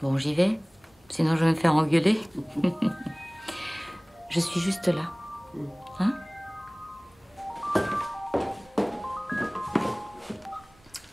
Bon, j'y vais. Sinon, je vais me faire engueuler. je suis juste là. Hein?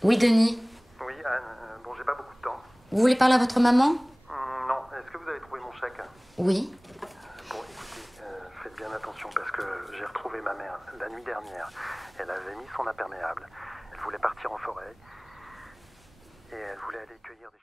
Oui, Denis. Oui, Anne, euh, bon, j'ai pas beaucoup de temps. Vous voulez parler à votre maman? Hmm, non, est-ce que vous avez trouvé mon chèque? Oui. Euh, bon, écoutez, euh, faites bien attention parce que j'ai retrouvé ma mère la nuit dernière. Elle avait mis son imperméable. Elle voulait partir en forêt. Et elle voulait aller cueillir des...